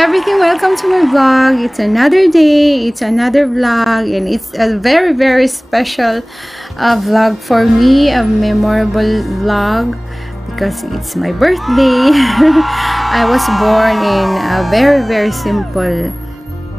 everything, welcome to my vlog. It's another day, it's another vlog, and it's a very, very special uh, vlog for me, a memorable vlog because it's my birthday. I was born in a very, very simple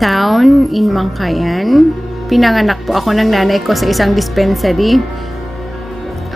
town in Mangkayan. Pinanganak po ako ng nanay ko sa isang dispensary.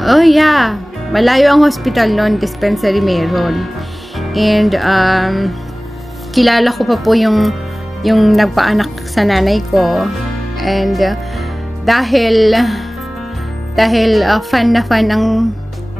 Oh yeah, malayo ang hospital noon, dispensary meron. And um, kilala ko pa po yung yung nagpaanak sa nanay ko. And uh, dahil dahil uh, fan na fan ng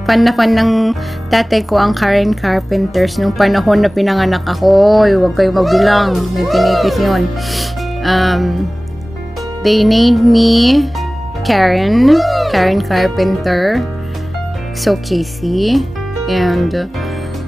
fan na fan ng tatay ko ang Karen Carpenters nung panahon na pinanganak ako. Huwag kayo magbilang. 1980s yun. Um, they named me Karen Karen Carpenter. So Casey. And uh,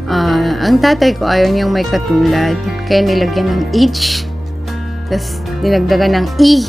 Uh, ang tatay ko ayaw niyang may katulad. Kaya nilagyan ng H. Tapos, dinagdagan ng E.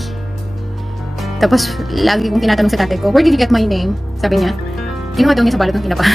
Tapos, lagi kong tinatanong sa tatay ko, where did you get my name? Sabi niya, kinuha daw niya sa balot ng kinapa.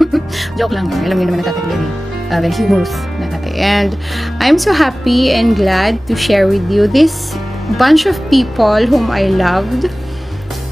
Joke lang. Alam niyo naman na tatay very, uh, very humorous na tatay. And, I'm so happy and glad to share with you this bunch of people whom I loved.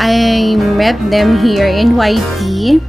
I met them here in YT.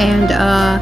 And, uh,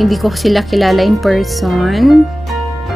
hindi ko sila kilala in person.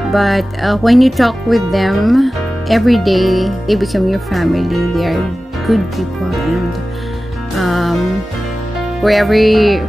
But uh, when you talk with them, every day, they become your family. They are good people and um, wherever,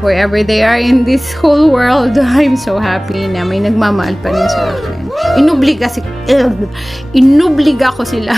wherever they are in this whole world, I'm so happy na may nagmamahal pa rin sa akin. Inubliga si ugh, inubliga ko sila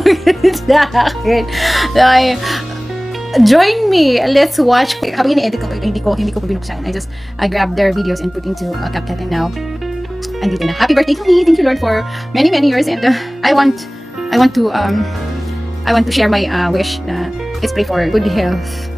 sa akin. Like, join me. Let's watch. Habang ini-edit ko, hindi ko, hindi ko binuksan. I just, I grabbed their videos and put into uh, CapCut and now, andito na. Happy birthday to me. Thank you, Lord, for many, many years. And uh, I want, I want to, um, I want to share my uh, wish na let's pray for good health.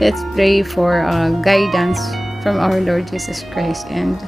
Let's pray for uh, guidance from our Lord Jesus Christ. And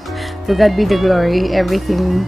to God be the glory. Everything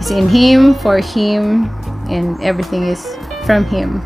is in Him, for Him, and everything is from Him.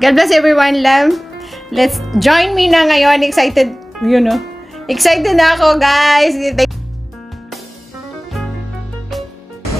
God bless everyone, love. Let's join me na ngayon. Excited, you know. Excited na ako, guys.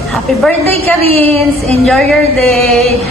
Happy birthday, Karins. Enjoy your day.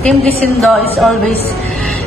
Team Disindo is always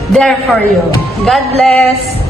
there for you. God bless.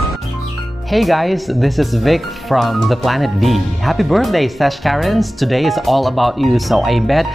Hey guys, this is Vic from the Planet V. Happy birthday, Sash Karens! Today is all about you, so I bet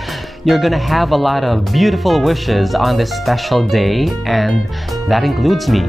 you're gonna have a lot of beautiful wishes on this special day, and that includes me.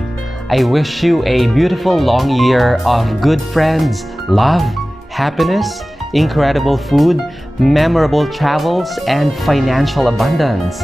I wish you a beautiful long year of good friends, love, happiness, incredible food, memorable travels, and financial abundance.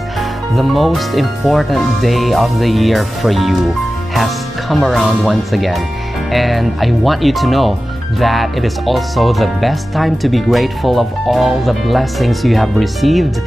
The most important day of the year for you has come around once again, and I want you to know that it is also the best time to be grateful of all the blessings you have received.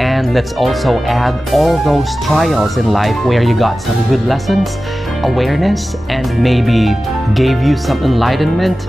And let's also add all those trials in life where you got some good lessons, awareness, and maybe gave you some enlightenment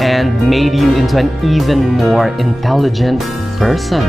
and made you into an even more intelligent person.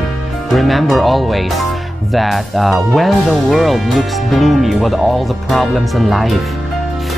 Remember always that uh, when the world looks gloomy with all the problems in life,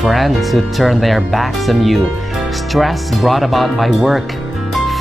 friends who turn their backs on you, stress brought about by work,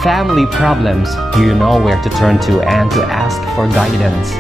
family problems, you know where to turn to and to ask for guidance.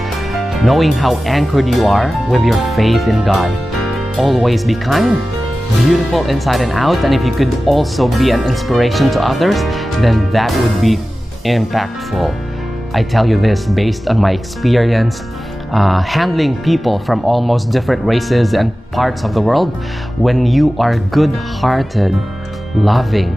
Knowing how anchored you are with your faith in God. Always be kind, beautiful inside and out, and if you could also be an inspiration to others, then that would be impactful. I tell you this based on my experience uh, handling people from almost different races and parts of the world, when you are a good hearted, loving,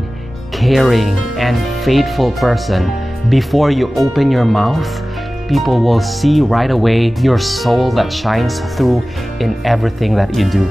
caring, and faithful person, before you open your mouth, people will see right away your soul that shines through in everything that you do.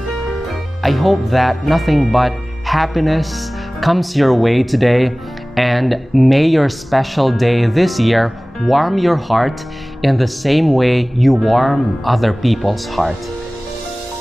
I hope that nothing but happiness comes your way today, and may your special day this year warm your heart in the same way you warm other people's heart.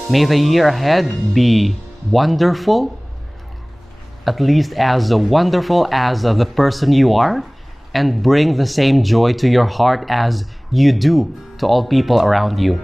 May the year ahead be wonderful, at least as wonderful as the person you are, and bring the same joy to your heart as you do to all people around you.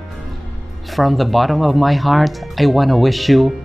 From the bottom of my heart, I want to wish you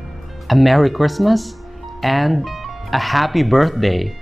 a Merry Christmas and a happy birthday.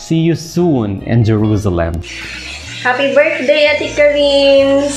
See you soon in Jerusalem. Happy birthday, Ate Karins!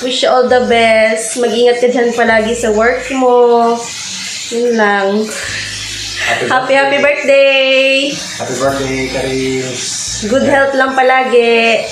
Wish you all the best. Mag-ingat ka dyan palagi sa work mo. Yun lang. Happy, happy birthday! Happy birthday, Karins! Good health lang palagi.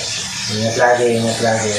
Ingat lagi, ingat lagi.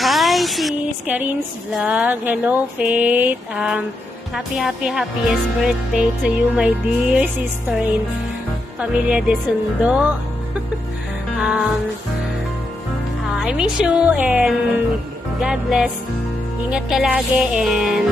Hi, sis! Karin's Vlog. Hello, Faith. Um, happy, happy, happiest birthday to you, my dear sister in Familia de Sundo. um, uh, I miss you and God bless. Ingat ka lagi and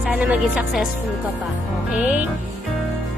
sana maging successful ka pa. Okay?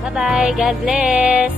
Bye-bye. God bless.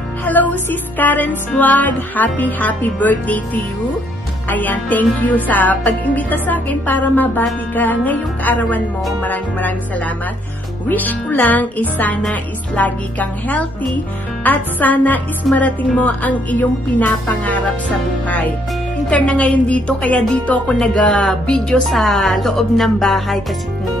Hello, Sis Karen's Vlog! Happy, happy birthday to you! Ayan, thank you sa pag-imbita sa akin para mabati ka ngayong kaarawan mo. Maraming maraming salamat. Wish ko lang is sana is lagi kang healthy at sana is marating mo ang iyong pinapangarap sa buhay. Winter na ngayon dito, kaya dito ako nag-video sa loob ng bahay kasi kung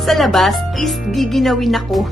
sa labas is giginawin ako.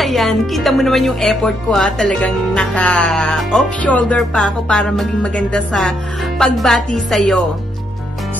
Ayan, kita mo naman yung effort ko ha. Talagang naka-off shoulder pa ako para maging maganda sa pagbati sa'yo.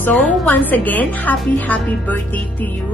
So, once again, happy, happy birthday to you.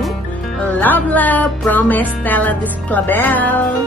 Love, love from Estela Disclabel.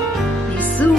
Bisou.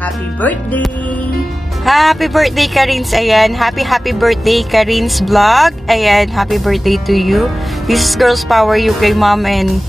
Happy birthday! Happy birthday, Karins. Ayan. Happy, happy birthday, Karins Vlog. Ayan. Happy birthday to you. This is Girls Power UK Mom and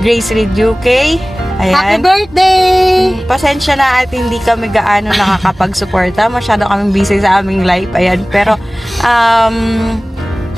Grace Reed UK. Ayan. Happy birthday! Pasensya na at hindi kami gaano nakakapag-suporta. Masyado kami busy sa aming life. Ayan. Pero, um,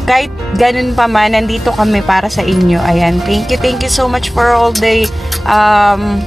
kahit ganun pa man, nandito kami para sa inyo. Ayan. Thank you, thank you so much for all the um,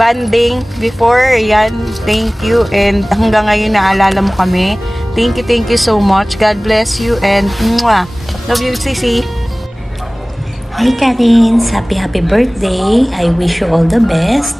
banding before. Ayan. Thank you. And hanggang ngayon naalala mo kami. Thank you, thank you so much. God bless you and mwah. Love you, Sisi. Hi Karins, happy happy birthday. I wish you all the best.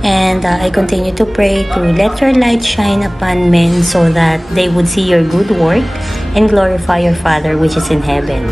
And uh, I continue to pray to let your light shine upon men so that they would see your good work and glorify your Father which is in heaven.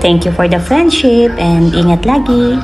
Thank you for the friendship and ingat lagi.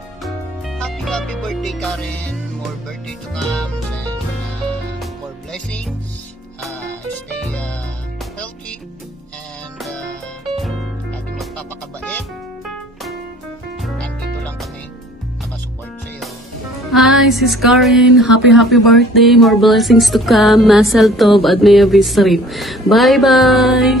Sis Karen. Happy, happy birthday. More blessings to come. Masal Tov at Maya Visarin. Bye-bye!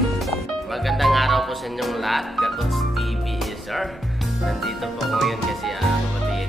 Magandang araw po sa inyong lahat. Katots TV is sir. Nandito po ngayon kasi uh,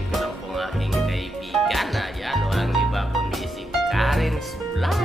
ko lang po aking kaibigan. Ayan, walang iba kundi si Karen's Vlog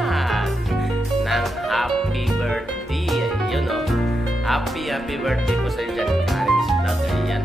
ng Happy Birthday. Ayun o. Happy, happy birthday po sa dyan, Karen's Vlog. Ayan,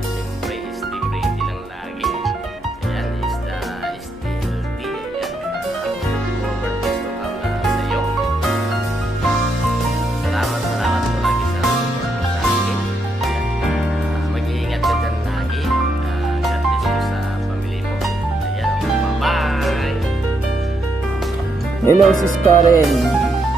Hello, sis Karen.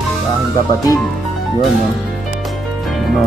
Sa aking kapatid. Yun, no? Ano,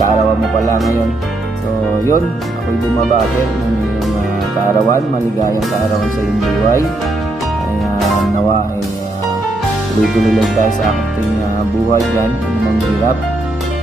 kaarawan mo pala ngayon. So, yun. Ako'y bumabati ng iyong uh, kaarawan. Maligayang kaarawan sa iyong buhay. Ay, uh, nawa ay uh, tuloy-tuloy lang tayo sa ating uh, buhay dyan. Mang hirap.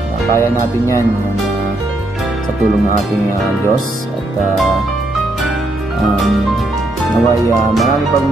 Uh, kaya natin yan. uh, sa tulong ng ating uh, Diyos. At uh, um, naway uh, marami pang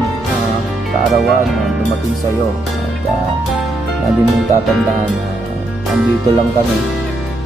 kaarawan na dumating sa iyo at uh, lagi mong tatandaan na uh, andito lang kami.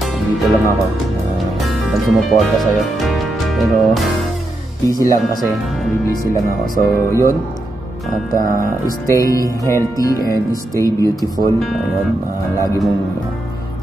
Andito lang ako. Uh, nagsumuporta sa iyo pero busy lang kasi. Busy lang ako. So yun. At uh, stay healthy and stay beautiful. Ayun uh, lagi mong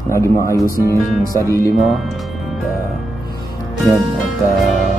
lagi mong ayusin yung sarili mo. And, uh, yun. At uh,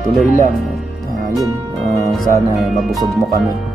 tuloy lang. Uh, yun. Uh, sana eh, mabusog mo kami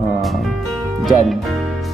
uh, dyan.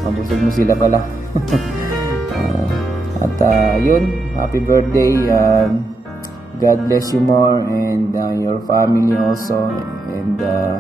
Mabusog mo sila pala. Uh, at uh, yun. Happy birthday uh, God bless you more and uh, your family also. And uh,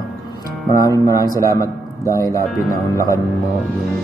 maraming maraming salamat dahil uh, pinaunlakan mo yung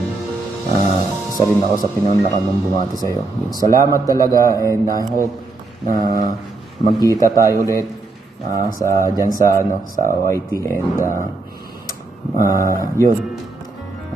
uh, isa rin ako sa pinaunlakan mong bumati sa iyo salamat talaga and I hope na magkita tayo ulit ah, sa diyan sa ano sa YT and uh, uh, yun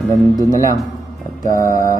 hanggang doon na lang at uh,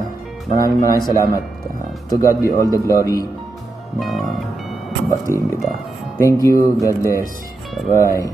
maraming maraming salamat uh, to God be all the glory na batiin kita thank you God bless bye bye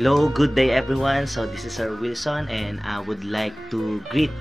Hello, good day everyone. So this is Sir Wilson and I would like to greet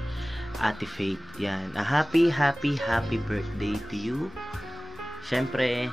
Ate Faith. Yan. A happy, happy, happy birthday to you. Siyempre,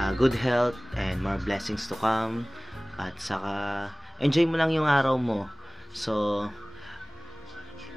uh, good health and more blessings to come. At saka, enjoy mo lang yung araw mo. So,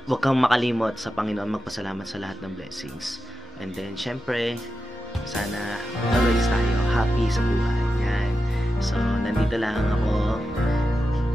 huwag kang makalimot sa Panginoon magpasalamat sa lahat ng blessings. And then, syempre, sana always tayo happy sa buhay. Yan. So, nandito lang ako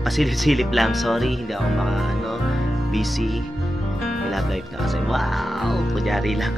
pasilip-silip lang. Sorry, hindi ako maka, ano, busy. May love life na kasi. Wow! Kunyari lang.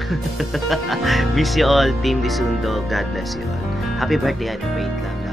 Miss you all, Team Disundo. God bless you all. Happy birthday, Ate Faith. Love.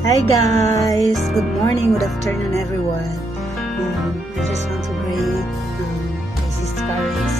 Hi guys! Good morning, good afternoon everyone. Um, I just want to greet um, Mrs. Paris.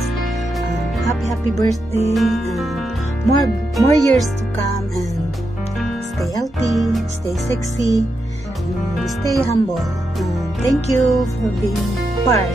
Um, happy, happy birthday and more, more years to come and stay healthy, stay sexy, stay humble. Um, thank you for being part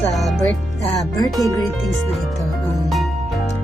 sa birth, uh, birthday greetings na ito. Um,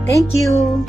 thank you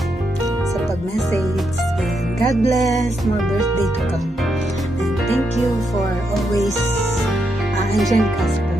sa pag-message and God bless more birthday to come. You for always uh, enjoying us from.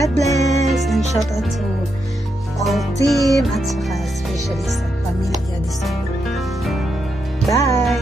God bless and shout out to all team at saka especially sa pamilya Elisabeth. Bye!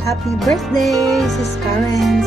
Happy birthday, Sis Karen!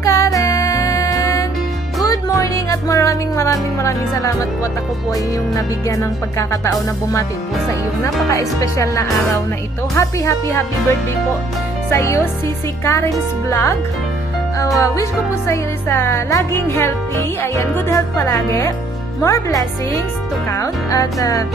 Karen! Good morning at maraming maraming maraming salamat po at ako po ay yung nabigyan ng pagkakataon na bumati po sa iyong napaka-espesyal na araw na ito. Happy, happy, happy birthday po sa iyo, si si Karen's Vlog. Uh, wish ko po sa iyo sa laging healthy. Ayan, good health palagi. More blessings to count. At uh,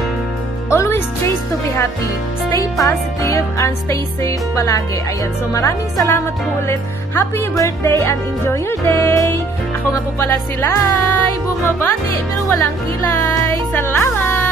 always chase to be happy. Stay positive and stay safe palagi. Ayan, so maraming salamat po ulit. Happy birthday and enjoy your day. Ako nga po pala si Lai, bumabati pero walang kilay. Salamat!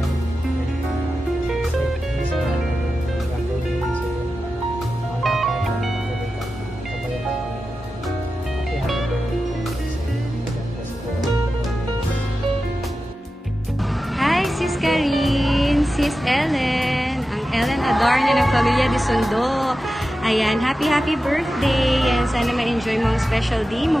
Sis Ellen, ang Ellen Adorno ng Pamilya de Sundo. Ayan, happy happy birthday. Yan, sana ma-enjoy mo ang special day mo.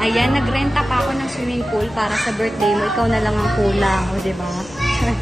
Ayan, nagrenta pa ako ng swimming pool para sa birthday mo. Ikaw na lang ang kulang, o diba?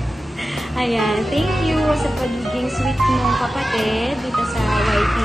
Ayan, thank you sa pagiging sweet mong kapatid dito sa YT.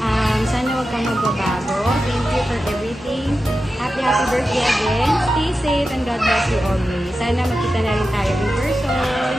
Um, sana huwag kang magbabago. Thank you for everything. Happy, happy birthday again. Stay safe and God bless you always. Sana magkita na rin tayo in person.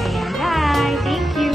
Ayan, bye. Thank you.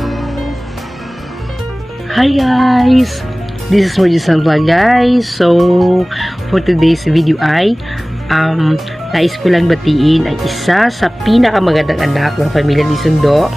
Hi guys! This is Marjisan Vlog guys. So, for today's video ay um, nais ko lang batiin ay isa sa pinakamagandang anak ng pamilya ni Sundo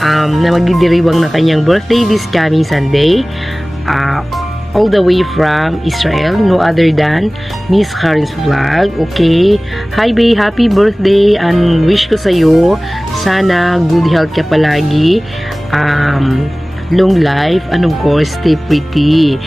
um, na magdidiriwang ng kanyang birthday this coming Sunday. Uh, all the way from Israel, no other than Miss Karen's Vlog. Okay? Hi, babe. Happy birthday and wish ko sa'yo sana good health ka palagi. Um, long life and of course stay pretty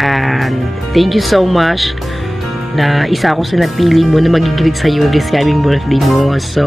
and thank you so much na isa ako sa napili mo na magigreet sa'yo this coming birthday mo so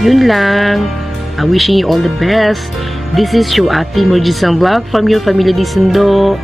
yun lang I'm wishing you all the best this is your ate Mergisang Vlog from your family di Sundo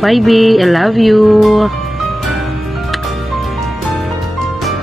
bye babe I love you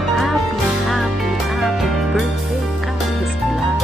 Happy, happy, happy birthday, Cactus Vlog.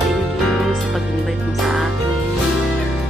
Thank you sa pag-invite mo sa akin.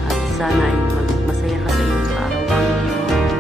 At sana ay masaya ka sa iyong arawan ngayon.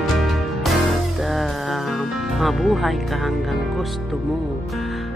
At ah, mabuhay ka hanggang gusto mo.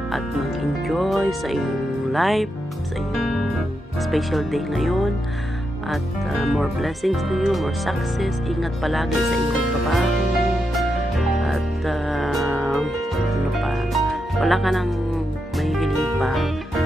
At mag-enjoy sa iyong life, sa iyong special day ngayon. At ah, more blessings to you, more success. Ingat palagi sa iyong trabaho. At ah, ano pa, wala ka nang mahihiling pa,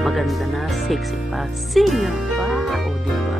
maganda na, sexy pa, singer pa, o diba?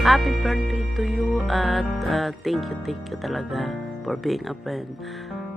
happy birthday to you at uh, thank you, thank you talaga for being a friend.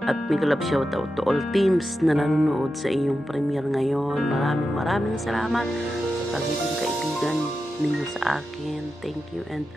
At may love shoutout to all teams na nanonood sa iyong premiere ngayon. Maraming maraming salamat sa pagiging kaibigan ninyo sa akin. Thank you and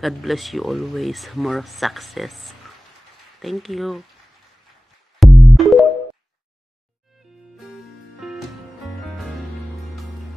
God bless you always. More success. Thank you.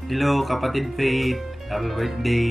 Hello kapatid Faith, happy birthday.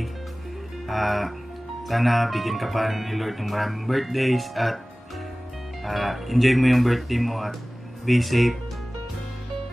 Ah, sana bigyan ka pa ni Lord ng maraming birthdays at ah, enjoy mo yung birthday mo at be safe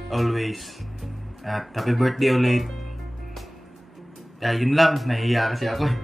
always. At happy birthday ulit. Ah, yun lang, nahihiya kasi ako eh.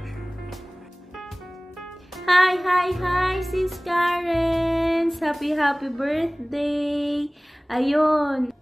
Hi, hi, hi, sis Karen! Happy, happy birthday! Ayun,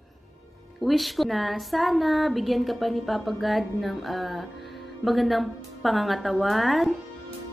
wish ko na sana bigyan ka pa ni Papa God ng ah, magandang pangangatawan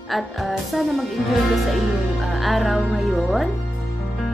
at ah, sana mag-enjoy ka sa iyong ah, araw ngayon.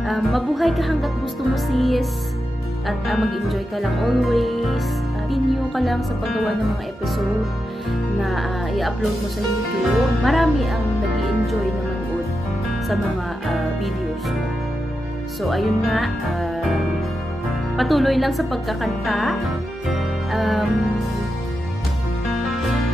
Ah, mabuhay ka hanggat gusto mo sis at ah, mag-enjoy ka lang always. Uh, continue ka lang sa paggawa ng mga episode na ah, i-upload mo sa YouTube. Marami ang nag enjoy na manood sa mga ah, videos mo. So, ayun nga, um, patuloy lang sa pagkakanta. Um,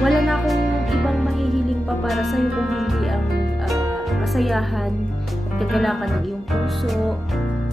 wala na akong ibang mahihiling pa para sa iyo kung hindi ang ah, kasayahan at kagalakan ng iyong puso.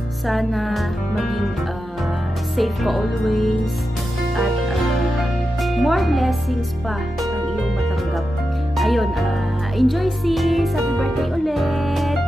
Sana maging ah, safe ka always at ah, more blessings pa ang iyong matanggap. Ayun, ah, enjoy sis! Happy birthday ulit!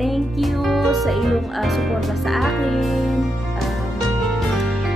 Thank you sa iyong ah, suporta sa akin. Um,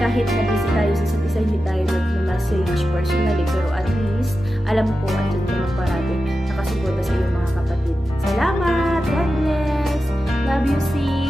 kahit na busy tayo sa isa't isa, hindi tayo nag-message personally, pero at least, alam ko, andyan ka parati nakasuporta sa iyong mga kapatid. Salamat! God bless! Love you, sis!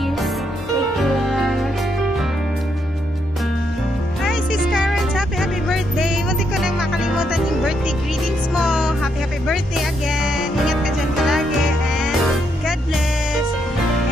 Happy, happy birthday! Munti ko lang makalimutan yung birthday greetings mo. Happy, happy birthday again! Ingat ka dyan palagi and God bless!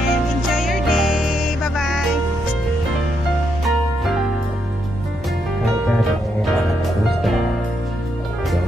And enjoy your day! Bye-bye!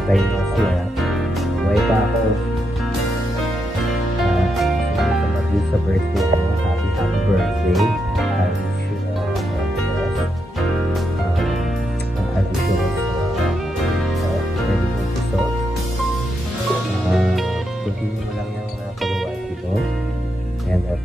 No see, ha? Buhay pa ako. Uh, sa birthday mo. Happy, happy birthday. I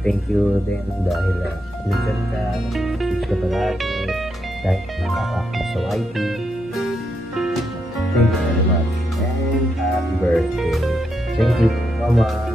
thank you din dahil uh, nandiyan ka, nag-teach ka palagi, kahit nakaka-active sa YT. Thank you very much. And happy birthday. Thank you, Mama.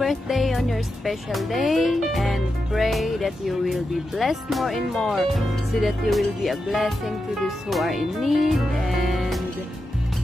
Birthday on your special day and pray that you will be blessed more and more so that you will be a blessing to those who are in need and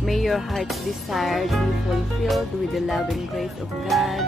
may your heart's desire be fulfilled with the love and grace of God.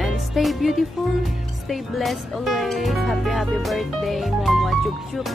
And stay beautiful, stay blessed always. Happy, happy birthday, Mama Chuk Chuk.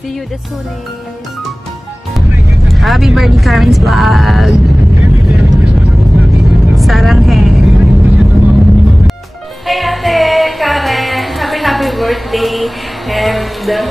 See you the soonest. Happy birthday, Karen's vlog! Birthday! And uh,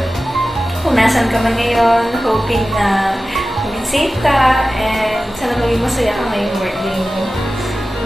kung nasan ka man ngayon, hoping na maging safe ka and sana maging masaya ka ngayong birthday mo.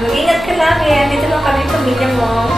Mag-ingat ka lang yan. Dito lang kami pamilya mo.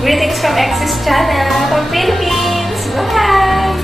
Greetings from Exis Channel from Philippines! Bye!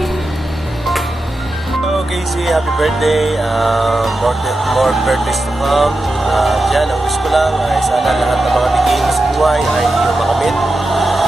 Hello Casey, happy birthday. Uh, more, more birthdays to come. Uh, dyan, ang wish ko lang ay sana lahat ng mga bigay mo sa buhay ay iyong makamit.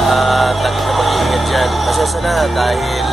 At lagi ka mag-iingat dyan. Pasensya na dahil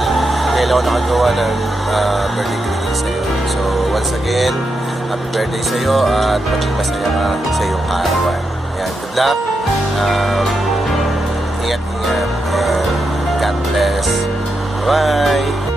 dahil ako nakagawa ng uh, birthday greeting sa'yo. So once again, happy birthday sa'yo at maging masaya ka sa iyong arawan. Ayan, good luck. Um, ingat-ingat God bless. Bye!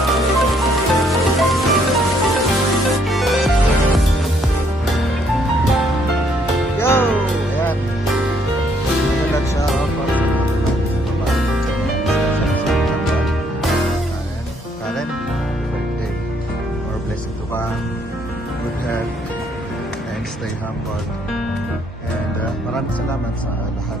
Maraming salamat sa lahat.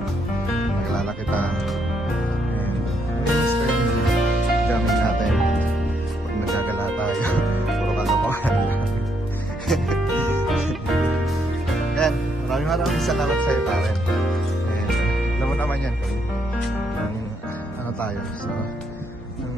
Nakilala kita. And ko yung jamming natin. Pag nagagala tayo, puro kalokohan lang. Yan, maraming maraming salamat sa iyo, Karen. And alam mo naman yan kung, kung ano tayo. So, yung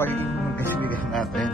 pagiging magkasibigan natin.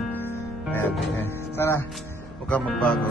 Ayan, ayan. Sana huwag kang magbago.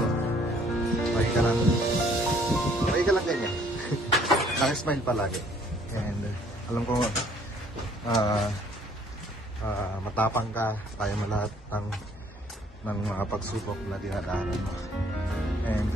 Lagi ka lang, lagi ka lang ganyan. Nakismile palagi. And uh, alam ko, ah, ah, matapang ka, kaya mo lahat ng, ng mga pagsubok na dinadaanan mo. And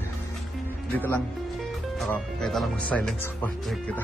dito lang ako, kahit alam mo silent supporter kita.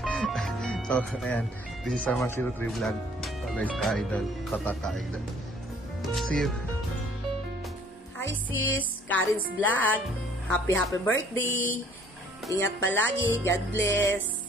so, ayan. This is our 03 vlog. Live ka idol, patak ka idol. See you. Hi sis, Karen's Vlog. Happy happy birthday. Ingat palagi. God bless.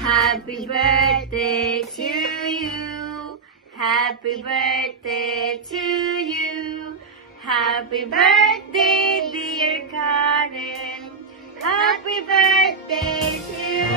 Happy birthday to you. Happy birthday to you. Happy birthday, dear Karen. Happy birthday to you.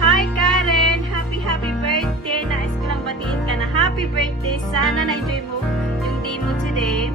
Hi Karen, happy happy birthday. Nais ko lang batiin ka na happy birthday. Sana na-enjoy mo yung day mo today.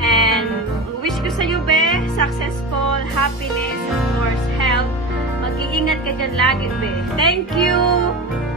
And wish ko sa iyo, be, successful, happiness, of course, health. Mag-iingat ka dyan lagi, be. Thank you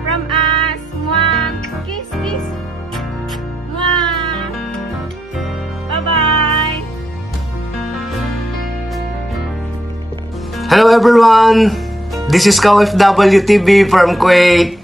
from us. Mwah. Kiss, kiss. Bye-bye. Hello everyone! This is KFW TV from Kuwait.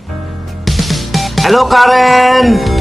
Hello Karen!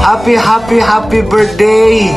Happy, happy, happy birthday!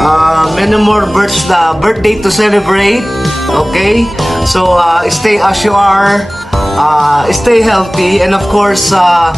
Uh, many more births, uh, birthday to celebrate. Okay? So, uh, stay as you are. Uh, stay healthy. And of course, uh,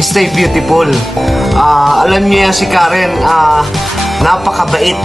stay beautiful. Uh, alam niyo yan si Karen, uh, napakabait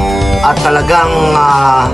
at talagang uh,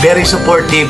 very supportive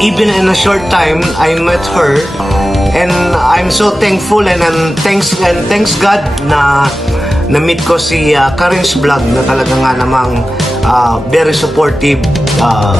even in a short time I met her. And I'm so thankful and, and thanks and thanks God na na-meet ko si uh, Karen's vlog na talaga nga namang uh, very supportive uh,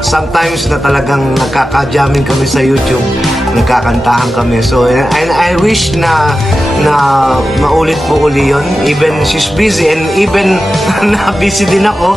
sometimes na talagang nagkaka-jamming kami sa YouTube nagkakantahan kami. So and, I wish na na maulit po uli yun. Even she's busy and even na busy din ako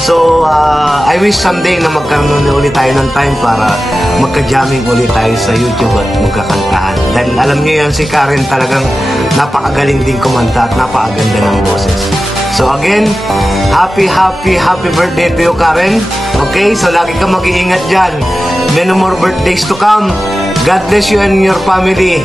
So, uh, I wish someday na magkaroon na ulit tayo ng time para magka-jamming ulit tayo sa YouTube at magkakantahan. Dahil alam niyo yan, si Karen talagang napakagaling din kumanta at napakaganda ng boses. So again, happy, happy, happy birthday to you, Karen. Okay, so lagi ka mag-iingat dyan. Many more birthdays to come. God bless you and your family.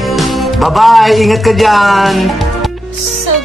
Bye-bye! Ingat ka dyan! So,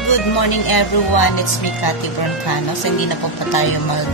morning everyone. It's me, Cathy Broncano. So, hindi na po pa tayo mag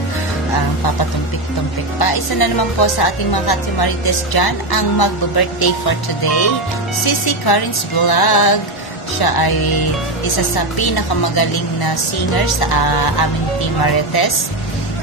uh, papatumpik-tumpik pa. Isa na naman po sa ating mga Cathy Marites dyan, ang magbo-birthday for today, Sissy Karin's Vlog. Siya ay isa sa pinakamagaling na singer sa uh, aming Team Marites.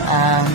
Um,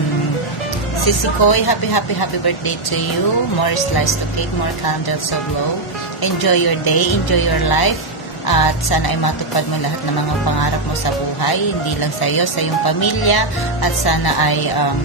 Sissy Koy, happy, happy, happy birthday to you. More slice of cake, more candles of glow. Enjoy your day, enjoy your life at sana ay matupad mo lahat ng mga pangarap mo sa buhay, hindi lang sa iyo, sa iyong pamilya, at sana ay um,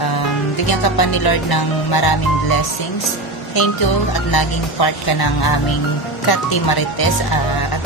um, bigyan ka pa ni Lord ng maraming blessings. Thank you at naging part ka ng aming Kati Marites uh, at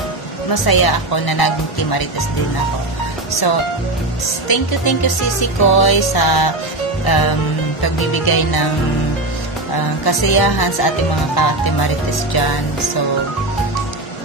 masaya ako na naging Timarites din ako. So, thank you, thank you Sisi Koy sa um, pagbibigay ng uh, kasiyahan sa ating mga Katimarites dyan. So,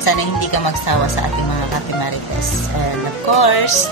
sana hindi ka magsawa sa ating mga Katimarites. And of course,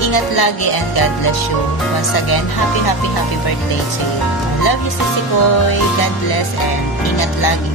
ingat lagi and God bless you. Once again, happy, happy, happy birthday to you. Love you, Sisi Koy. God bless and ingat lagi.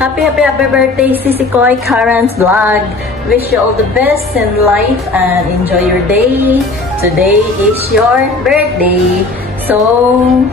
Happy, happy, happy birthday, Sisi Koy, Karen's Vlog. Wish you all the best in life and enjoy your day. Today is your birthday. So,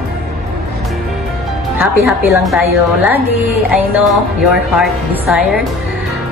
happy-happy lang tayo lagi. I know your heart desire.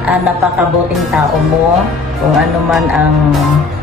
Uh, napakabuting tao mo. Kung ano man ang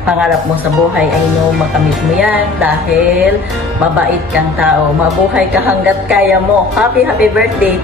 pangarap mo sa buhay, I know makamit mo yan dahil mabait kang tao. Mabuhay ka hanggat kaya mo. Happy, happy birthday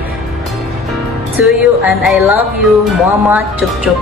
to you and I love you, Mama Chuk Chuk.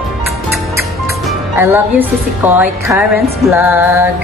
I love you, Sisi Koy, Karen's Vlog.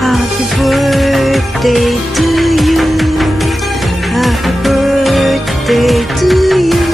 Happy birthday to you. Birthday to you.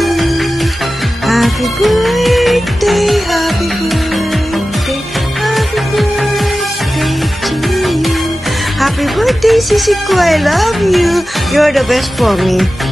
Happy birthday, happy birthday, happy birthday to you. Happy birthday, Sisi ko. I love you. You're the best for me.